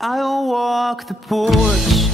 I'll walk the porch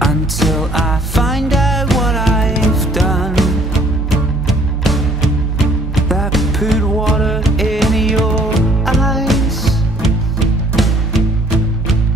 until I find out what I've done. That put water in your eyes.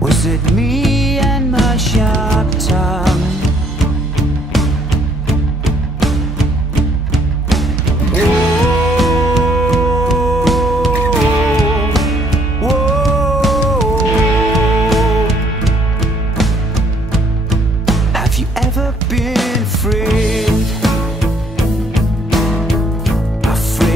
Was it me and my shadow?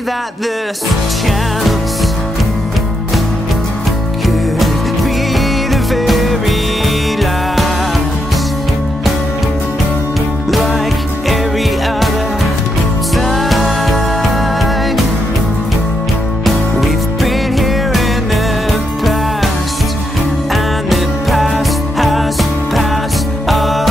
that this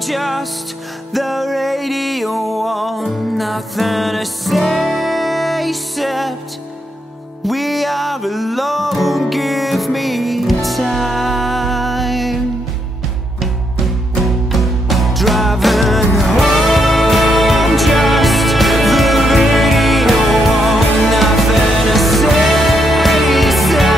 Just the radio on. Nothing to say except we are alone.